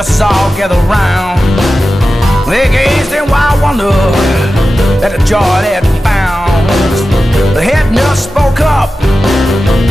let's all gather round. They gazed in wild wonder at the joy they found. The head nurse spoke up,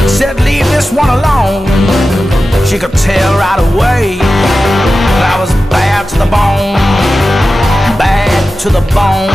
said, Leave this one alone. She could tell right away that I was bad to the bone, bad to the bone,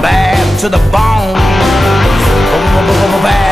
bad to the bone, oh, oh, oh, bad.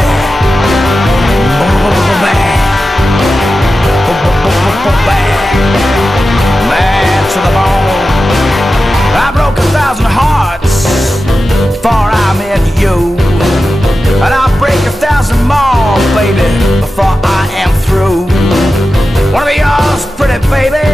Baby,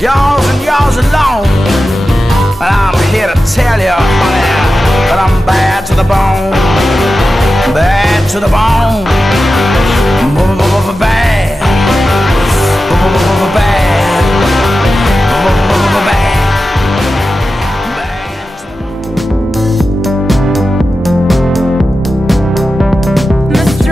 yours and yours alone. And I'm here to tell you, honey, that I'm bad to the bone, bad to the bone.